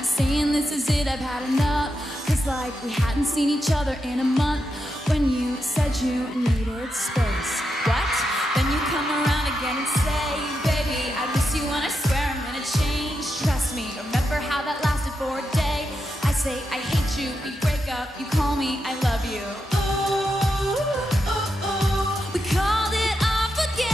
this is it, I've had enough. Cause like we hadn't seen each other in a month when you said you needed space. What? Then you come around again and say, baby, I miss you and I swear I'm gonna change. Trust me, remember how that lasted for a day? I say, I hate you, we break up, you call me, I love you. Ooh,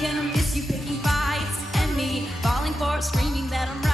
gonna miss you picking fights? And me falling for screaming that I'm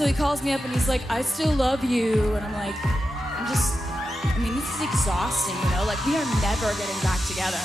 So he calls me up and he's like, I still love you. And I'm like, I'm just, I mean, this is exhausting, you know? Like, we are never getting back together.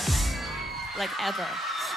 Like, ever.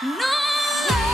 No!